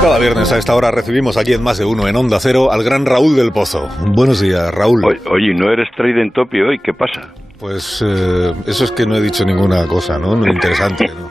Cada viernes a esta hora recibimos aquí en Más de Uno en Onda Cero al gran Raúl del Pozo. Buenos días, Raúl. Oye, ¿no eres Trident Topi hoy? ¿Qué pasa? Pues eh, eso es que no he dicho ninguna cosa, ¿no? No interesante, ¿no?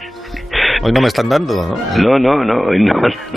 Hoy no me están dando, ¿no? No, no, no, hoy no.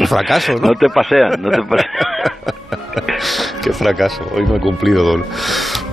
Fracaso, ¿no? No te pasean, no te pasean. Qué fracaso, hoy no he cumplido.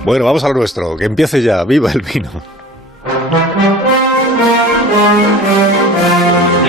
Bueno, vamos a lo nuestro, que empiece ya, viva el vino.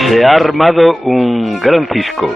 Se ha armado un gran cisco,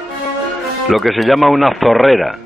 lo que se llama una zorrera,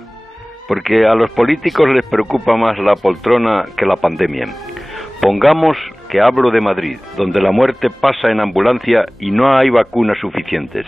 porque a los políticos les preocupa más la poltrona que la pandemia. Pongamos que hablo de Madrid, donde la muerte pasa en ambulancia y no hay vacunas suficientes.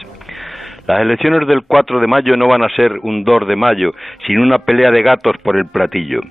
Las elecciones del 4 de mayo no van a ser un 2 de mayo, sino una pelea de gatos por el platillo.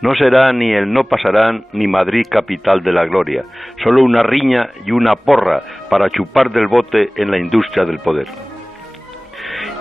No será ni el no pasarán ni Madrid capital de la gloria, solo una riña y una porra para chupar del bote en la industria del poder.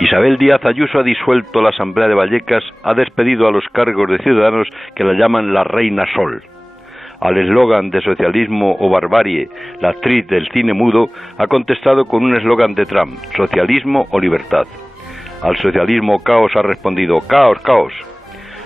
Isabel Díaz Ayuso ha disuelto la Asamblea de Vallecas, ha despedido a los cargos de ciudadanos que la llaman la Reina Sol al eslogan de socialismo o barbarie, la actriz del cine mudo ha contestado con un eslogan de Trump, socialismo o libertad. Al socialismo caos ha respondido, caos, caos.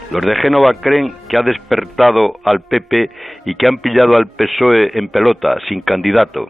Los de Génova creen que ha despertado al PP y que han pillado al PSOE en pelota, sin candidato.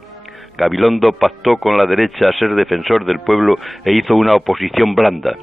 Gabilondo pactó con la derecha a ser defensor del pueblo e hizo una oposición blanda.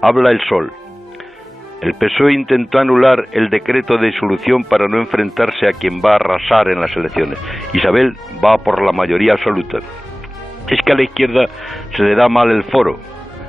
Habla el sol, el PSOE intentó anular el decreto de disolución para no enfrentarse a quien va a arrasar en las elecciones. Isabel va por la mayoría absoluta. Es que a la izquierda se le da mal el foro.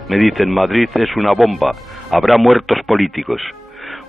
Me dicen, Madrid es una bomba, habrá muertos políticos.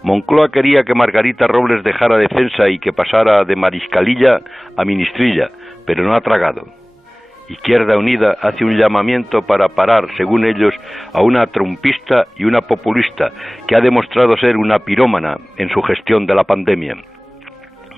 Moncloa quería que Margarita Robles dejara defensa y que pasara de mariscalilla a ministrilla, pero no ha tragado. Izquierda Unida hace un llamamiento para parar, según ellos, a una trumpista y una populista que ha demostrado ser una pirómana en su gestión de la pandemia.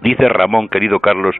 Dice Ramón, querido Carlos,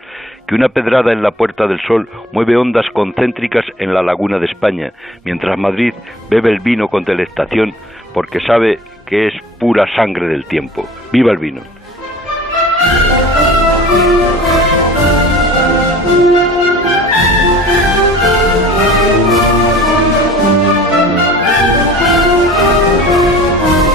que una pedrada en la Puerta del Sol mueve ondas concéntricas en la laguna de España, mientras Madrid bebe el vino con delectación porque sabe que es pura sangre del tiempo. ¡Viva el vino!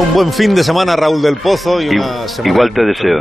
Un buen fin de semana, Raúl del Pozo, y una semana Igual te deseo.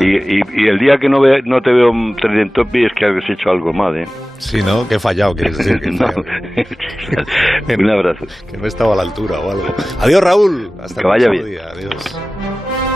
Y, y, el día que no, ve, no te veo en Topi es que has hecho algo mal, ¿eh? Sí, ¿no? Que he fallado, quieres decir. Que un abrazo. Que no estaba a la altura o algo. Adiós, Raúl. Hasta que el vaya bien. Día. Adiós.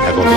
De acuerdo.